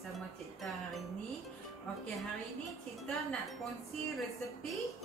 bersama Cik Ta hari ini. Okey, hari ini Cik Ta nak kongsi resepi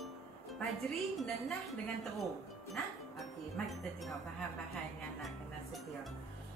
bajri nenah dengan terung. Nah, okey, mari kita tengok bahan-bahan yang nak kena sedia.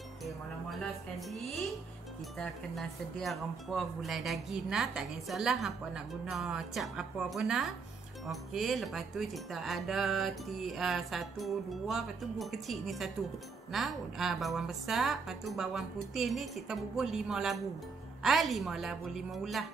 Okey, mula-mula sekali kita kena sedia rempah gulai daging nah. Tak kisahlah apa nak guna cap apa pun nah. Okey, lepas tu kita ada ti, uh, satu, dua, lepas tu buah kecil ni satu. Nah, uh, bawang besar, lepas tu bawang putih ni kita bubuh lima labu. Ah, lima labu, lima ulah.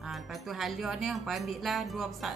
Uh, lepas tu halia ni apa ambil lah dua besar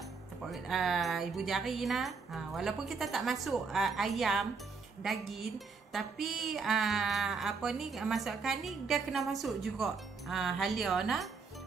uh, ibu jari nah. Uh, walaupun kita tak masuk uh, ayam, daging, tapi uh, apa ni masukkan ni dia kena masuk juga uh, halia nah.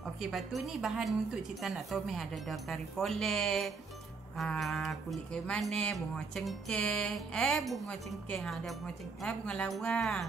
Okey, lepas tu ni bahan untuk kita nak tomat ada daun kari poleh, uh, kulit kayu manis, bunga cengkeh, eh bunga cengkeh, ha, ada bunga cengkeh, eh bunga lawang.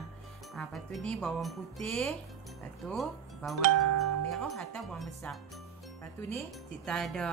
Ha, lepas tu ni bawang putih, lepas tu bawang merah atau bawang besar. Lepas tu ni kita ada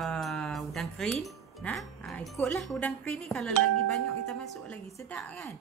udang kering. Nah, ha, ikutlah udang kering ni kalau lagi banyak kita masuk lagi sedap kan.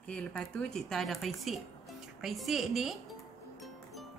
Okey, lepas tu kita ada kaisik. Kaisik ni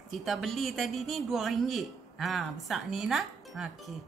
kita beli tadi ni RM2. Ha, besar ni nah. Ha, okey.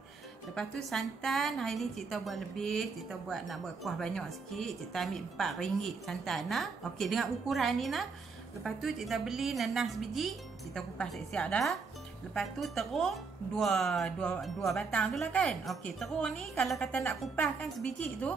Lepas tu santan, hari ni kita buat lebih, kita buat nak buat kuah banyak sikit, kita ambil RM4 santan nah. Okey, dengan ukuran ni nah. Lepas tu kita beli nanas sebiji, kita kupas siap-siap dah. Lepas tu terung dua dua dua batang tu lah kan. Okey, terung ni kalau kata nak kupas kan sebiji tu,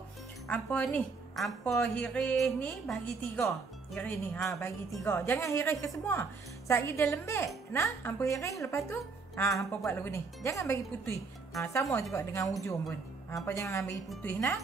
apa ni? Apa hirih ni bagi tiga. Hirih ni ha bagi tiga. Jangan hirih ke semua. Sehari dia lembek. Nah, hampa hirih lepas tu Ha, hampa buat lagu ni. Jangan bagi putih. Ha, sama juga dengan ujung pun. Ha, hampa jangan bagi putih nah.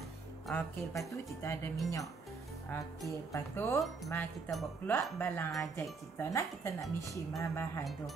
Okey, lepas tu kita ada minyak. Okey, lepas tu mari kita buat keluar balang ajaib kita nah. Kita nak misi bahan-bahan tu.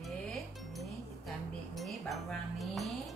Okey, ni kita ambil ni bawang ni.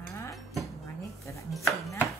Ha, bawang ni kita nak misi nah.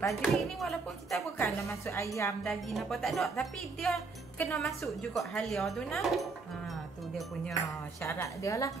Baju ni walaupun kita bukanlah masuk ayam, daging apa tak ada Tapi dia kena masuk juga halia tu nak ha, Tu dia punya syarat dia lah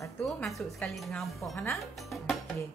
Lepas tu masuk sekali dengan rempah nak okay.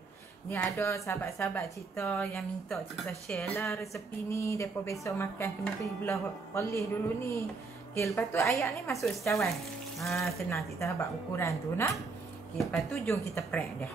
Ni ada sahabat-sahabat cerita yang minta kita share lah resepi ni Mereka besok makan kena pergi belah oleh dulu ni okay, Lepas tu ayak ni masuk secawan ha, Senang kita buat ukuran tu nak okay, Lepas tu jom kita prep dia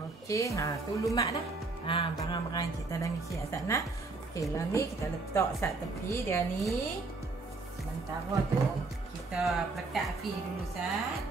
Okey, ha tu lumak dah. Ha barang-barang kita dah misi kat sana. Okey, lah ni kita letak sat tepi dia ni. Sementara tu kita pelekat api dulu sat.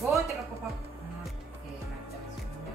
Oh, tengok apa. Okey, macam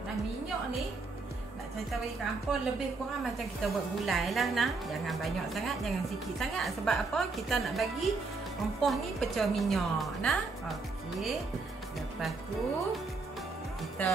Nah, minyak ni nak cerita bagi kat apa lebih kurang macam kita buat gulai lah nah. Jangan banyak sangat, jangan sikit sangat sebab apa? Kita nak bagi rempah ni pecah minyak nah. Okey. Lepas tu kita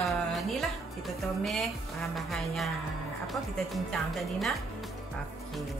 ni lah kita tomeh bahan-bahan yang apa kita cincang tadi nak okey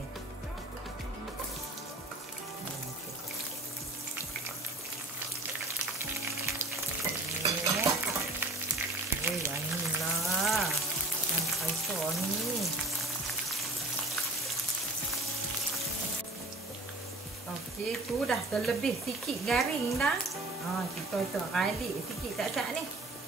Okey, tu dah terlebih sikit garing dah. Ha, kita tu ralik sikit tak-tak ni.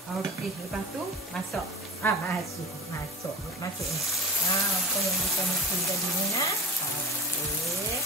Okey, lepas tu masuk. Ah, masuk. Masuk. Masuk ni. Ah, apa yang kita mesti tadi ni nah. Okey.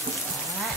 Cepat.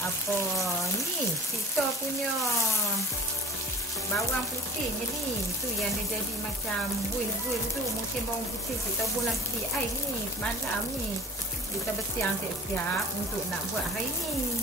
Apa ni? Kita punya bawang putih ni. Tu yang dia jadi macam buih-buih tu. Mungkin bawang putih kita bulan putih air ni. Semalam ni. Kita bersiang siap-siap untuk nak buat hari ni.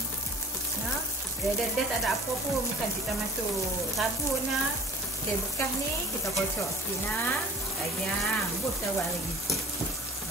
Ya. Dia, dia, dia tak ada apa pun Bukan kita masuk sabun lah Okay bekas ni Kita kocok sikit lah Sayang Bus tawar lagi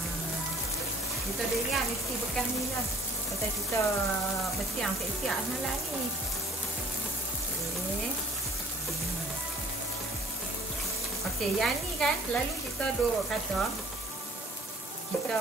hmm. Kita dah ingat mesti bekas ni lah Kata kita Bersiang siap-siap semalam ni Okay Okay yang ni kan Selalu kita duk kata Kita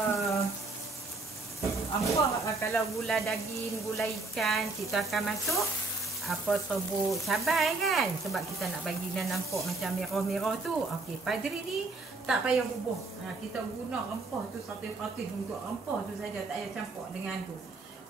apa uh, kalau gula daging, gula ikan kita akan masuk apa serbuk cabai kan? Sebab kita nak bagi dia nampak macam merah-merah tu. Okey padri ni tak payah bubuh. Ha, kita guna rempah tu satu patih untuk rempah tu saja tak payah campur dengan tu.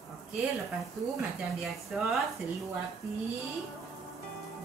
Okey lepas tu macam biasa selu api.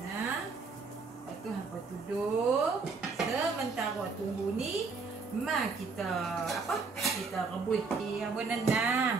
Nah. Lepas tu hampa tuduh. Sementara tunggu ni Ma kita apa? Kita rebus di apa nah.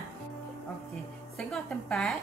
Okey. Segah tempat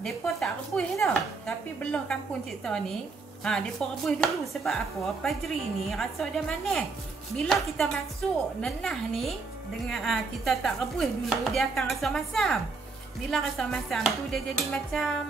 depa tak rebus tau. Tapi belah kampung Cik ni Ha, depa rebus dulu sebab apa? Pajri ni rasa dia manis. Bila kita masuk nenah ni dengan uh, kita tak rebus dulu dia akan rasa masam. Bila rasa masam tu dia jadi macam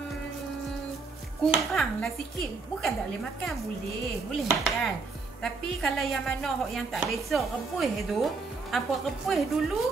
kurang lah sikit. Bukan tak boleh makan, boleh. Boleh makan. Tapi kalau yang mana yang tak besok rebus tu, apa rebus dulu,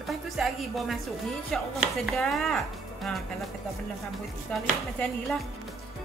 lepas tu sehari bawa masuk ni, insya-Allah sedap. Ha, kalau kata belah rambut kita ni macam ni lah.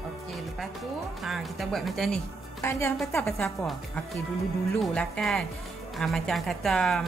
Okey, lepas tu ha, kita buat macam ni. Pandai apa tak pasal apa? Okey, dulu-dulu lah kan. Ha, macam kata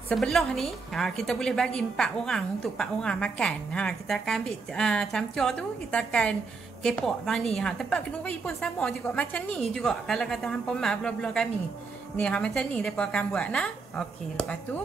sebelah ni ha, kita boleh bagi empat orang untuk empat orang makan. Ha, kita akan ambil uh, camcor tu, kita akan kepok tani. Ha, tempat kenuri pun sama juga. Macam ni juga. Kalau kata hampa mak belah-belah kami. Ni ha, macam ni mereka akan buat. Nah? Okey. Lepas tu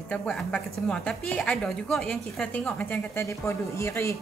kita buat hamba ke semua. Tapi ada juga yang kita tengok macam kata mereka duk iri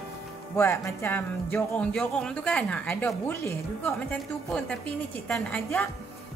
buat macam jorong-jorong tu kan. Ha, ada boleh juga macam tu pun. Tapi ni cik nak ajak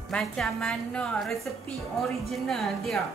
macam mana resepi original dia.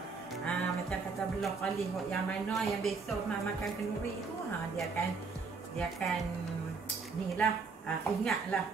Ha, macam kata belah kali yang mana yang besok makan kenuri tu ha, dia akan dia akan ni lah uh, ingat lah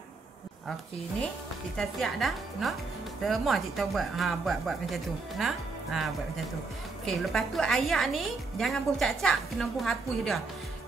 Okey ni kita siap dah no? Semua cik tahu buat ha buat buat macam tu nah ha buat macam tu. Okey lepas tu ayak ni jangan buh cak-cak kena buh hapus dia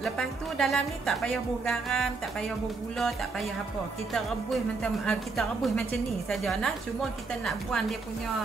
lepas tu dalam ni tak payah buh garam tak payah buh gula tak payah apa. Kita rebus macam uh, kita rebus macam ni saja nah cuma kita nak buang dia punya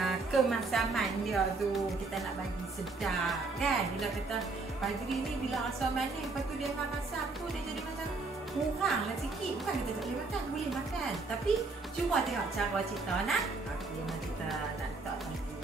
uh, kemasaman dia tu. Kita nak bagi sedap kan? Bila kata pagi ni bila rasa manis lepas tu dia masak tu dia jadi macam kurang lah sikit. Bukan kita tak boleh makan, boleh makan. Tapi cuma tengok cara cerita nak? Okey, mari kita nak letak lagi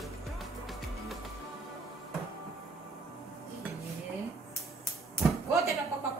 Oh, jangan pop-pop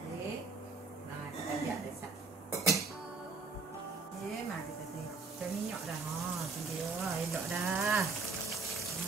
Okey. Nah, kita Okey, mari kita tengok. Macam minyak dah Ha, tu dia Elok dah. Ha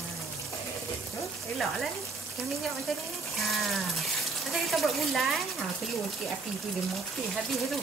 Tu, elok lah ni. Macam minyak macam ni ni. Ha Nanti kita buat bulan. Ha, telur sikit api tu dia mopih habis tu.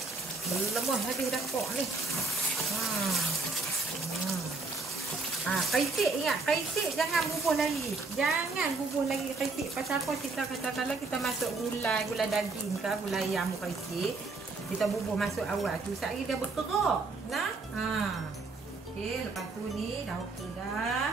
Lemah habis dah pok ni. Ha. Ha. Ha, kaisik ingat, kaisik jangan bubuh lagi. Jangan bubuh lagi kaisik. Pasal apa kita kata kalau kita masuk gulai, gulai daging ke, gulai ayam bu kaisik, kita bubuh masuk awal tu, sehari dia berkerok. Nah? Ha. Okey, lepas tu ni dah okey dah.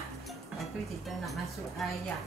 Lepas tu kita nak masuk ayam.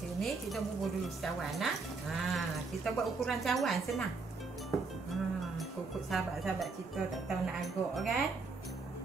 Sini kita bubur dulu cawan nah. Ha, kita buat ukuran cawan senang. Ha, kukut sahabat-sahabat kita tak tahu nak agak kan?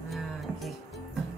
Ha, okey.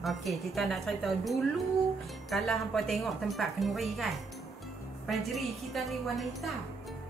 Okey, kita nak cerita dulu kalau hangpa tengok tempat kenuri kan. Pajri kita ni warna hitam.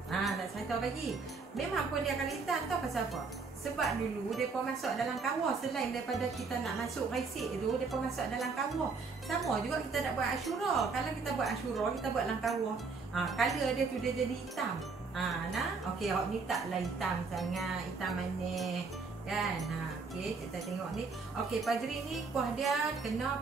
Ha, nak cerita bagi. Memang pun dia akan hitam tahu pasal apa? Sebab dulu depa masuk dalam kawah selain daripada kita nak masuk raisik tu depa masuk dalam kawah. Sama juga kita nak buat asyura. Kalau kita buat asyura kita buat dalam kawah. Ha color dia tu dia jadi hitam. Ha nah okey awak ni taklah hitam sangat, hitam manis kan. Ha okey kita tengok ni. Okey pajri ni kuah dia kena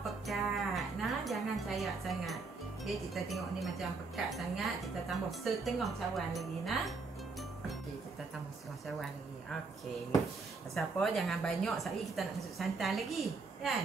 pekat. Nah jangan cair sangat. Okey kita tengok ni macam pekat sangat, kita tambah setengah cawan lagi nah. Okey kita tambah setengah cawan lagi. Okey. Pasal apa? Jangan banyak sekali kita nak masuk santan lagi. Kan?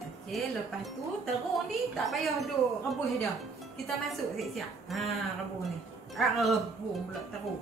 Okey. Lepas tu teruk ni tak payah duk rebus dia. Kita masuk siap-siap. Ha, rebus ni. Ah, rebus pula teruk.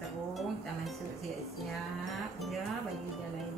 Teruk. Kita masuk siap-siap. Ya, bagi dia lain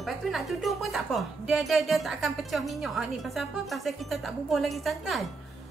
lepas tu nak tuduh pun tak apa. Dia dia dia tak akan pecah minyak ah, ni. Pasal apa? Pasal kita tak bubuh lagi santan.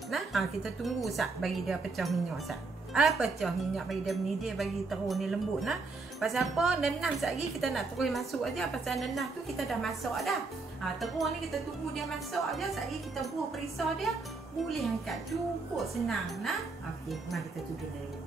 Nah, ha, kita tunggu sat bagi dia pecah minyak sat. Ah, pecah minyak bagi dia ni dia bagi terus ni lembut nah. Pasal apa? Nenah sat lagi kita nak terus masuk aja pasal nenah tu kita dah masak dah. Ha, terus ni kita tunggu dia masak aja sat lagi kita buah perisa dia boleh angkat cukup senang nah. Okey, mari kita tunggu dulu.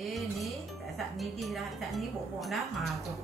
Eh ni tak ni di tak ni bok-bok dah. Ha tu.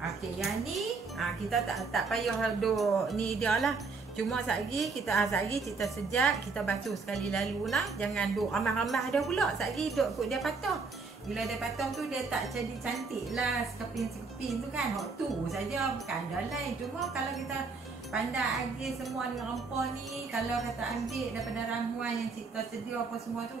Okey, yang ni ha, kita tak tak payah duk ni dia lah. Cuma lagi kita ah lagi kita sejak kita basuh sekali lalu lah. Jangan duk ramah-ramah dah pula. lagi duk kut dia patah. Bila dia patah tu dia tak jadi cantik lah sekepin-sekepin tu kan. Hak tu saja bukan ada lain. Cuma kalau kita Pandai lagi semua ni rempah ni Kalau kata ambil daripada ramuan yang kita sedia apa semua tu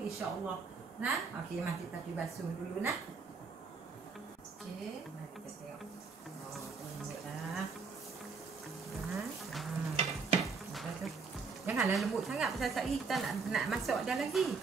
InsyaAllah Nah, okey mari kita pergi basuh dulu nah. Oh. Janganlah lembut sangat pasal sehari kita nak nak masuk dah lagi.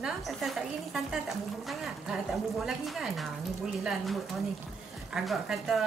Nah, pasal sehari ni santan tak bubuk sangat. Ha, tak bubuk lagi kan. Ha, ni bolehlah lembut oh ni. Agak kata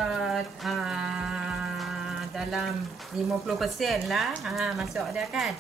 uh, dalam 50% lah ha, masuk dia kan.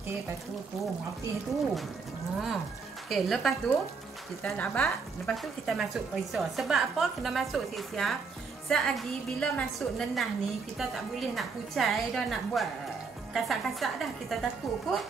Okey, lepas tu tu, mati tu. Ha. Okey, lepas tu kita nak buat, lepas tu kita masuk risau. Sebab apa? Kena masuk siap-siap. Selagi bila masuk nenah ni, kita tak boleh nak kucai dah nak buat kasak-kasak dah. Kita takut kot.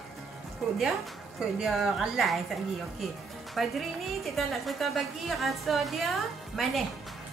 Kot dia, kot dia ralai lagi. Okey. Fajri ni kita nak serta bagi rasa dia manis.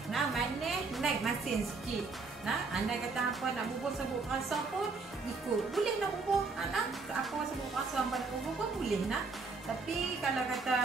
Nah, manis naik masin sikit. Nah, anda kata apa nak bubur sebut rasa pun ikut. Boleh nak bubur. Anak apa sebut rasa apa nak bubur pun boleh nak. Tapi kalau kata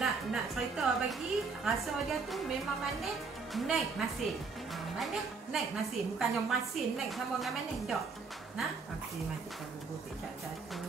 nak nak cerita bagi rasa dia tu memang manis naik masin. Ha, manis naik masin. Bukannya masin naik sama dengan manis tak. Nah, okey mari kita bubur kecap satu,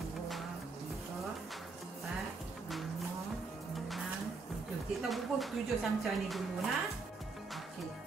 dua, tiga, empat, lima, enam, tujuh. Kita bubur tujuh samca ni dulu nah.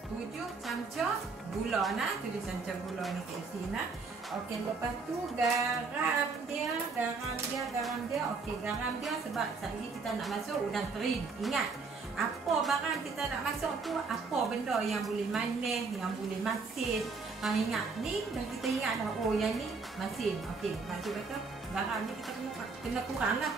Tujuh samca gula nah. Tujuh samca gula ni kat sini nah. Okey, lepas tu garam dia, garam dia, garam dia. Okey, garam dia sebab sehari kita nak masuk udang kering. Ingat, apa barang kita nak masuk tu, apa benda yang boleh manis, yang boleh masin. Ha, ingat, ni dah kita ingat dah. Oh, yang ni masin. Okey, maksud kata garam ni kita kena, kena kurang lah.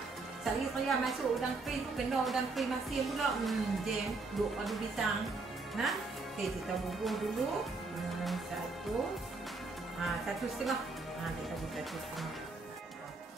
Sehari saya masuk udang kering tu, kena udang kering masin pula. Hmm, jam, duk padu pisang. Ha? Okey, kita bubur dulu. Hmm, satu, Ha, satu setengah. Ha, kita buat satu setengah.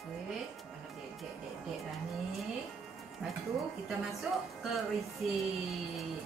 Okey. Ha, dek, dek, dek, dah ni. Lepas tu, kita masuk ke risik.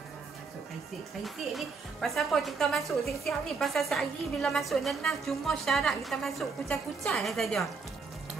Ha, masuk risik. Risik ni, pasal apa kita masuk siap-siap ni? Pasal sehari bila masuk nenah, cuma syarat kita masuk kucai-kucai saja.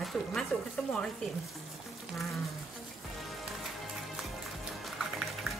Masuk, masuk ke semua risik ni. Ha.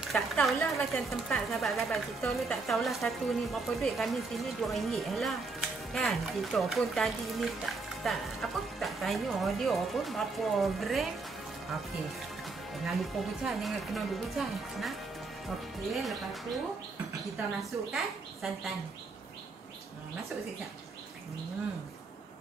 Tak tahulah macam tempat sahabat-sahabat kita ni tak tahulah satu ni berapa duit kami sini RM2 lah. Kan? Kita pun tadi ni tak tak apa tak tanya dia pun berapa gram. Okey. Jangan lupa kucai jangan kena duk kucai nah. Okey lepas tu kita masukkan santan. Ha, masuk sikit hmm.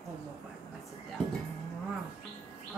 Oh apa sedap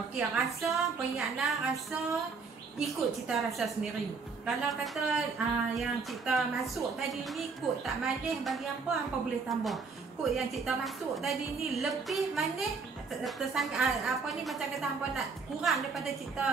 okey rasa penyakna rasa ikut cita rasa sendiri. Kalau kata uh, yang kita masuk tadi ni ikut tak manis bagi apa apa boleh tambah? Kot yang cikgu masuk tadi ni lebih manis tersangka ah, apa ni macam kata hangpa nak kurang daripada cikgu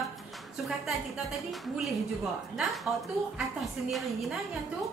sukatan cikgu tadi boleh juga. Nah oh tu atas sendiri. Nah yang tu.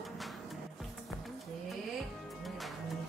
Okey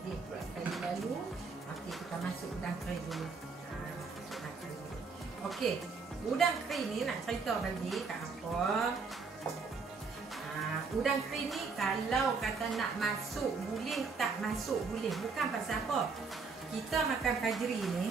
ni kali lalu. Okey kita masuk udang kering dulu okey udang kering ni nak cerita bagi kat apa? Udang kering ni kalau kata nak masuk boleh tak masuk boleh. Bukan pasal apa. Kita makan fajri ni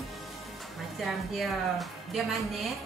macam dia dia manis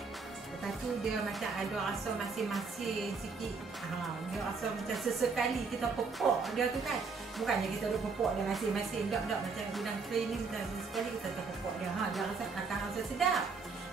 lepas tu dia macam ada rasa masing-masing sikit. Ha, dia rasa macam sesekali kita pepok dia tu kan. Bukannya kita duk pepok dia masing-masing. Tak tak macam udang kering ni macam sesekali kita terpepok dia. Ha, dia rasa akan rasa sedap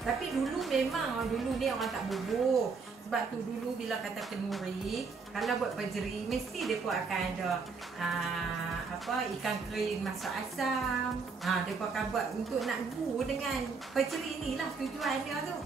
tapi dulu memang dulu ni orang tak bubur sebab tu dulu bila kata kenuri kalau buat pejeri mesti pun akan ada aa, ah, apa ikan kering masak asam ha dia pun akan buat untuk nak gu dengan pejeri ni lah tujuan dia tu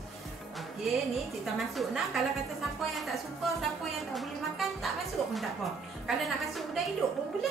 Okey, ni kita masuk nak. Kalau kata siapa yang tak suka, siapa yang tak boleh makan, tak masuk pun tak apa. Kalau nak masuk udang hidup pun boleh.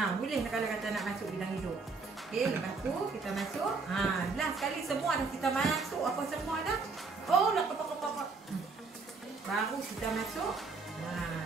Ha, boleh kalau kata nak masuk udang hidup. Okey, lepas tu kita masuk. Ha, last sekali semua dah kita masuk apa semua dah. Oh, nak apa apa apa. Baru kita masuk. Ha.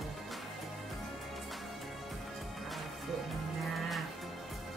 Masuk nah.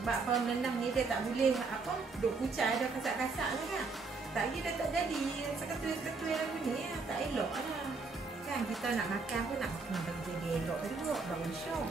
Sebab apa menenang ni dia tak boleh apa duk kucai ada kasak-kasak kan. Tak lagi dah tak jadi seketul-seketul yang ni tak elok lah. Kan kita nak makan pun nak makan jadi elok juga baru show.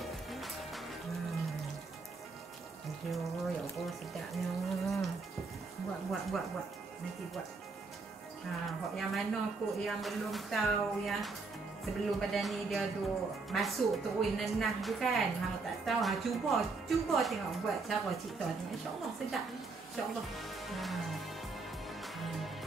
Aduh, ya Allah sedapnya. Buat buat buat buat. Nanti buat. Ha, yang mana kot yang belum tahu yang sebelum pada ni dia tu masuk terus nenah tu kan. Ha, tak tahu ha, cuba cuba tengok buat cara cipta ni. Insya-Allah sedap. Insya-Allah. Ha.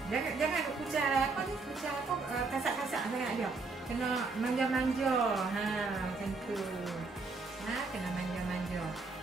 Jangan jangan kucai apa ni? Kucai apa? Uh, kasak-kasak sangat dia. Kena manja-manja. Ha, macam tu. Ha, kena manja-manja.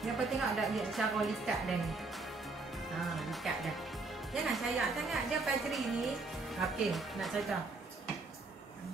Penting tengok dah lihat cara likat dah ni. Ha, likat dah. Jangan sayang sangat dia pastry ni. Okey, nak cerita.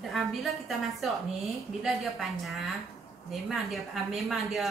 Uh, bila kita masak ni, bila dia panas, memang dia uh, memang dia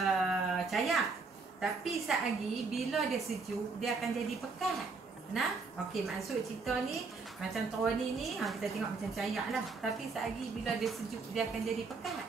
cayak. Tapi lagi bila dia sejuk, dia akan jadi pekat. Nah, okey maksud cerita ni macam troni ni, ha, kita tengok macam cayak lah. Tapi lagi bila dia sejuk, dia akan jadi pekat.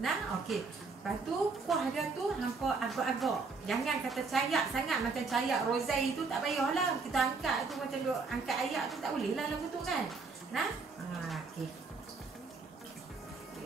Nah, okey. Lepas tu kuah dia tu hampa agak-agak. Jangan kata cayak sangat macam cayak rozai tu tak payahlah. Kita angkat tu macam duk angkat ayak tu tak boleh lah lagu tu kan. Nah. Ha okey.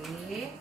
Okey.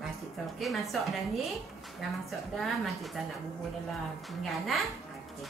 Masuk tu okey masuk dah ni. Dah masuk dah, masuk tak nak bubur dalam pinggan ah. Okey.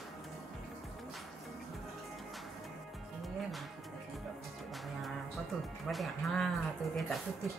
Okey, masuk dah kita masuk dalam apa tu? Cuba tengok. Ha, tu dia tak putus.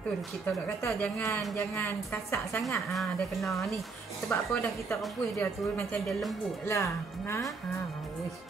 Tu kita nak kata jangan jangan kasak sangat. Ha dia kena ni. Sebab apa dah kita rebus dia tu macam dia lembut lah. Ha ha wish.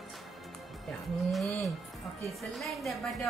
Ya ni. Okey, selain daripada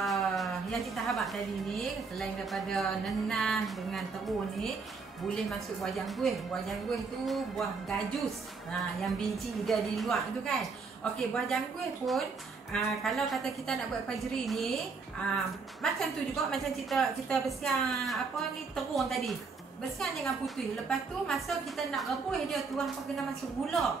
yang kita habaq tadi ni, selain daripada nenah dengan teruk ni, boleh masuk buah jangguih. Buah jangguih tu buah gajus. Ha, yang biji dia di luar tu kan. Okey, buah jangguih pun uh, kalau kata kita nak buat fajri ni, uh, macam tu juga macam kita kita bersiang apa ni terung tadi. Bersiang jangan putih. Lepas tu masa kita nak rebus dia tu apa kena masuk gula.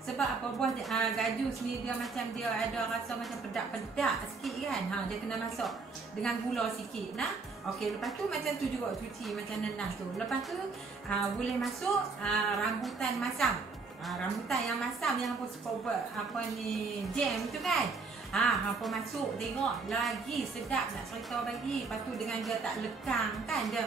Sebab apa buah uh, gajus ni dia macam dia ada rasa macam pedak-pedak sikit kan. Ha dia kena masuk dengan gula sikit nah. Okey lepas tu macam tu juga cuci macam nenah tu. Lepas tu uh, boleh masuk uh, rambutan masam. Uh, rambutan yang masam yang apa buat apa ni jam tu kan. Ha apa masuk tengok lagi sedap nak cerita bagi. Lepas tu dengan dia tak lekang kan dia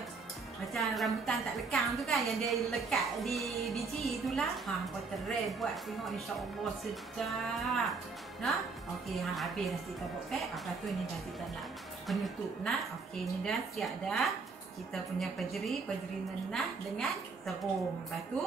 macam rambutan tak lekang tu kan Yang dia lekat di biji itulah. Ha, apa terai buat tengok insyaAllah sedap. Nah, okey, ha, habis dah kita buat pack. Lepas tu ni dah kita nak penutup nah Okey, ni dah siap dah. Kita punya pejeri, pejeri nenah dengan terung Lepas tu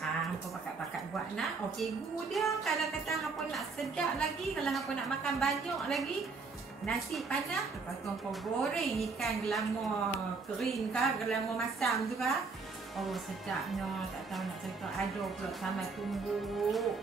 Ah, hampa pakat-pakat buat nak. Okey, gu dia kalau kata hampa nak sedap lagi, kalau hampa nak makan banyak lagi, nasi panas lepas tu kau goreng ikan gelama kering ke gelama masam tu kan oh sedapnya. Tak tahu nak cerita. Ada pula sama tunggu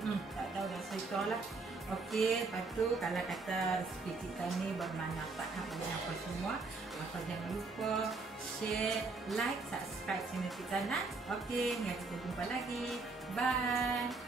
hmm, tak tahu nak cerita lah. Okey, lepas tu kalau kata resipi kita ni bermanfaat bagi apa semua Maka jangan lupa share, like, subscribe channel kita nak Okey, hingga kita jumpa lagi. Bye